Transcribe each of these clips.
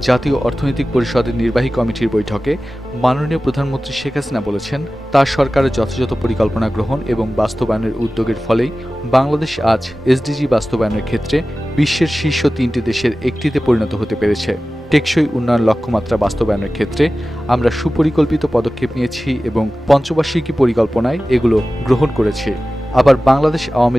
জাতীয় অর্থনৈতিক পরিষদের নির্বাহী কমিটির বৈঠকে মাননীয় প্রধানমন্ত্রী শেখ হাসিনা বলেছেন, তার সরকারের যথাযথ পরিকল্পনা গ্রহণ এবং বাস্তবায়নের উদ্যোগের ফলেই বাংলাদেশ আজ এসডিজি বাস্তবায়নের ক্ষেত্রে বিশ্বের শীর্ষ তিনটি দেশের একটিতে পরিণত হতে পেরেছে। টেকসই উন্নয়ন লক্ষ্যমাত্রা বাস্তবায়নের ক্ষেত্রে আমরা সুপরিকল্পিত পদক্ষেপ নিয়েছি এবং পঞ্চবার্ষিকী পরিকল্পনায় এগুলো গ্রহণ করেছি। আবার বাংলাদেশ আওয়ামী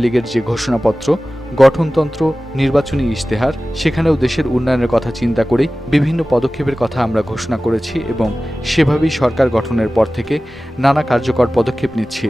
লীগের যে ঘোষণাপত্র, গঠনতন্ত্র, নির্বাচনী ইশতেহার, সেখানেও দেশের উন্নয়নের কথা চিন্তা করেই বিভিন্ন পদক্ষেপের কথা আমরা ঘোষণা করেছি এবং সেভাবেই সরকার গঠনের পর থেকে নানা কার্যকর পদক্ষেপ নিচ্ছি।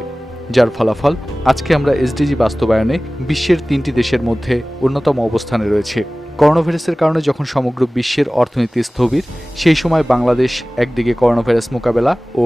যার ফলাফল আজকে আমরা এসডিজি বাস্তবায়নে বিশ্বের তিনটি দেশের মধ্যে অন্যতম অবস্থানে রয়েছে। করোনা ভাইরাসের কারণে যখন সমগ্র বিশ্বের অর্থনীতি স্থবির, সেই সময় বাংলাদেশ একদিকে করোনাভাইরাস মোকাবেলা ও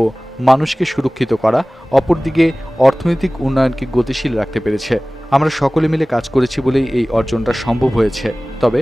মানুষকে সুরক্ষিত করা, অপরদিকে অর্থনৈতিক উন্নয়নকে গতিশীল রাখতে পেরেছে। আমরা সকলে মিলে কাজ করেছি বলেই এই অর্জনটা সম্ভব হয়েছে। তবে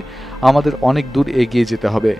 আমাদের অনেক দূর এগিয়ে যেতে হবে।